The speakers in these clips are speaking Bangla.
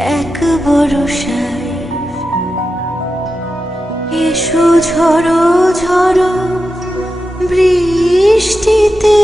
এক বরসায় এসো ঝড়ো বৃষ্টিতে।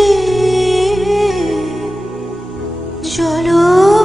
জল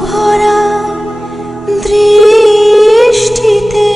ভরা দৃষ্টিতে।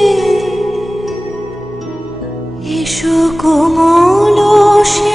এসো কোমল শ্যামল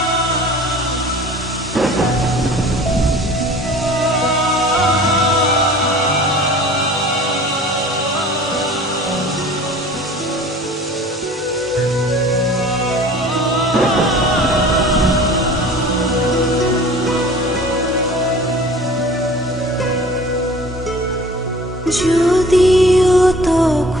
যদিও তখন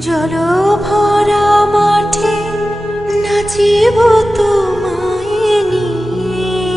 জল ভরা মাঠে নাচিব তোমায় নিয়ে।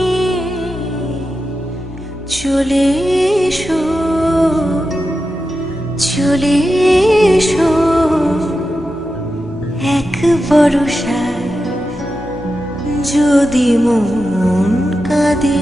চলে এসো চলে এসো, এক বরসায় যদি মন কাঁদে,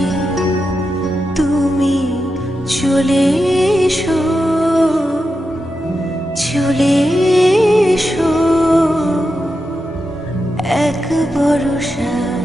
তুমি চলে এসো। চলে এসো এক বরসায়